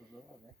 30 lira be.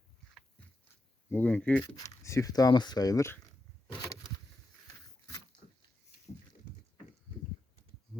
Bugünkü siftahımız sayılır.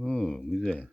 Oo, güzel.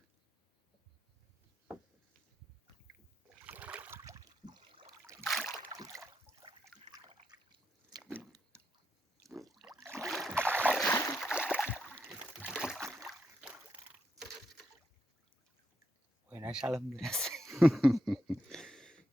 Oynaşalım biraz.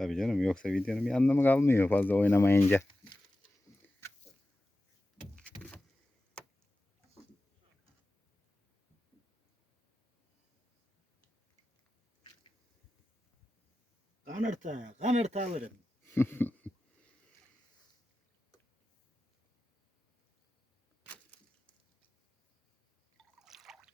Tabii canım yoksa videonun bir anlamı kalmıyor fazla oynamayınca. Kanırta, kanırta alırım.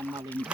Seveceğim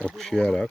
bu Okşayarak.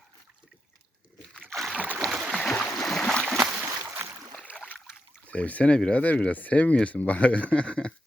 Sevsene birader biraz. Sevmiyorsun bak.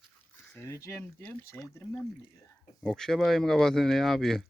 Seveceğim diyorum, sevdirmem diyor. Okşa bakayım kafasını ne yapıyor?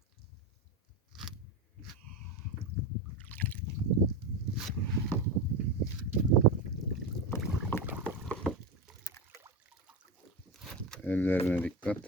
Ellerine dikkat.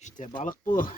İşte balık bu.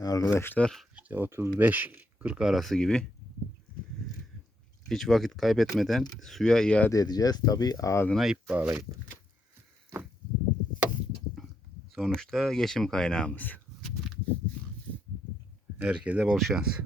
Arkadaşlar işte 35-40 arası gibi. Hiç vakit kaybetmeden suya iade edeceğiz. Tabi ağzına ip bağlayıp. Sonuçta geçim kaynağımız. Herkese bol şans.